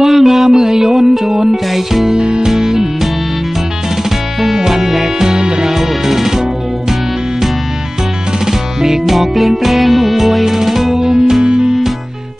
ว่างาเมื่อยนโจนใจชื่นทั้งวันและคืนเรารื่นรมเมฆหมอกเปลี่ยนแปลงด้วยลม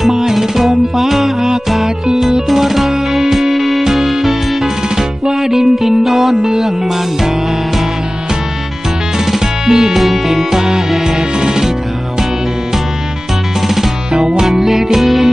ไม่ตรมฟ้าอากาศคือตัวเรา ว่าดินถิ่นดอนเมืองมารดา มีลืมเป็นฟ้าและสีเทาตะวันและเดือน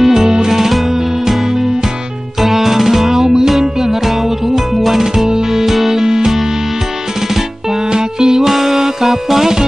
ากับฟ้าไป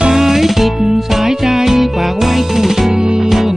สายจิตสายใจฝากไว้คู่ชื่น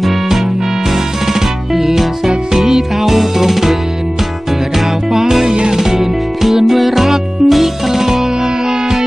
เพื่อศักดิ์ศรีเท่าตรงคืนเพื่อดาวฟ้ายังยืนคืนด้วยรักนิกลาย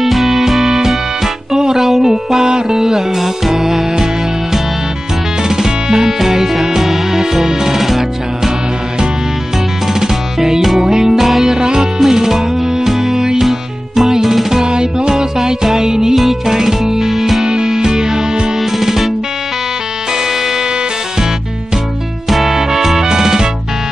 เพราะเราลูกฟ้าเรืออากาศ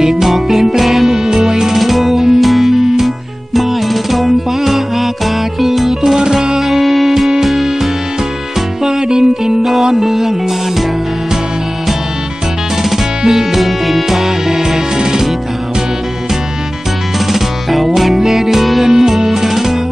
เมฆหมอกเปลี่ยนแปลงด้วยลมไม่ตรงฟ้าอากาศคือตัวเราฟ้าดินถิ่นดอนเมืองมารดามีลืมถิ่นฟ้าแลสีเทาตะวันและเดือนหมู่ดาว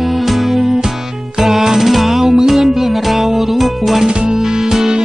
กลางหาวเหมือนเพื่อนเราทุกวันคื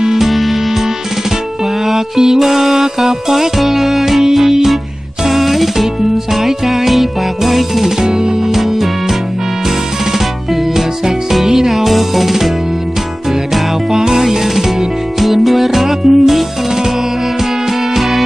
นฝากชีว่ากับฟ้าไกลิดสายใจฝากไว้คู่ชื่นเพื่อศักดิ์ศรีเราคงยืนเพื่อดาวฟ้ายังยืนยืนด้วยรักนิคลาย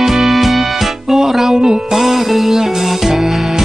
เพราะเราลูกฟ้าเรืออากาศ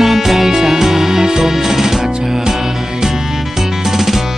น้ำใจสาสมชาชาย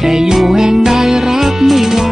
แต่อยู่แห่งใดรักไม่ว่า